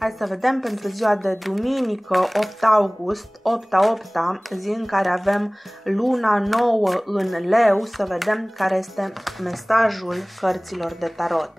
Hai să vedem pentru ziua de duminică, 8 august, 8 a 8 zi în care avem luna nouă în leu, să vedem care este mesajul cărților de tarot.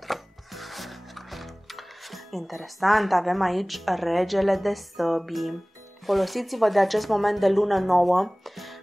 Interesant, avem aici regele de săbii. Folosiți-vă de acest moment de lună nouă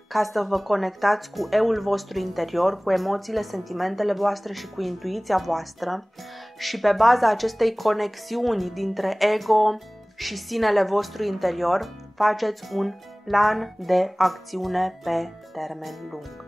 ca să vă conectați cu eul vostru interior, cu emoțiile, sentimentele voastre și cu intuiția voastră și pe baza acestei conexiuni dintre ego și sinele vostru interior, faceți un plan de acțiune pe termen lung.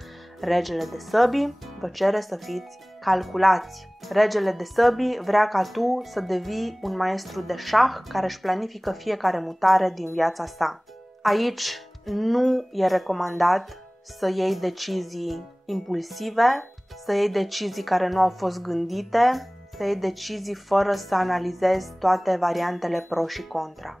Regele de săbii vă cere să fiți calculați. Regele de săbii vrea ca tu să devii un maestru de șah care își planifică fiecare mutare din viața sa. Aici nu e recomandat să iei decizii impulsive, să iei decizii care nu au fost gândite, să iei decizii fără să analizezi toate variantele pro și contra.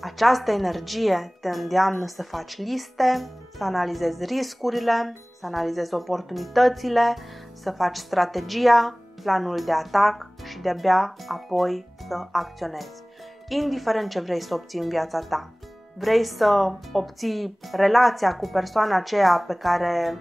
Această energie te îndeamnă să faci liste, să analizezi riscurile, să analizezi oportunitățile, să faci strategia, planul de atac și de-abia apoi să acționezi. Indiferent ce vrei să obții în viața ta, vrei să obții relația cu persoana aceea pe care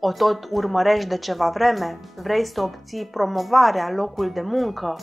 o tot urmărești de ceva vreme, vrei să obții promovarea, locul de muncă,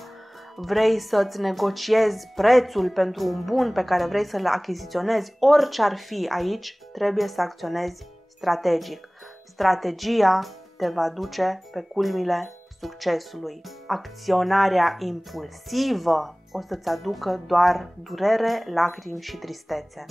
vrei să-ți negociezi prețul pentru un bun pe care vrei să-l achiziționezi, orice ar fi aici, trebuie să acționezi strategic. Strategia te va duce pe culmile succesului. Acționarea impulsivă o să-ți aducă doar durere, lacrimi și tristețe.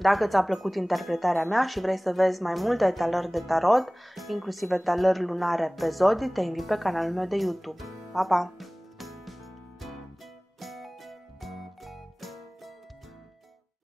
Dacă ți-a plăcut interpretarea mea și vrei să vezi mai multe etalări de tarot, inclusiv etalări lunare pe zodii, te invit pe canalul meu de YouTube. Pa, pa!